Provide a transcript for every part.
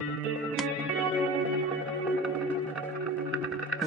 We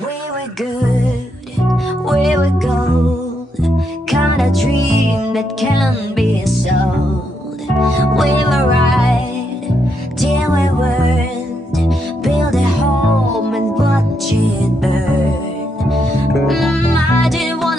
were good, we were gold Kind of dream that can be sold. We were right, till we weren't. Build a home and watch it burn. Mm, I didn't want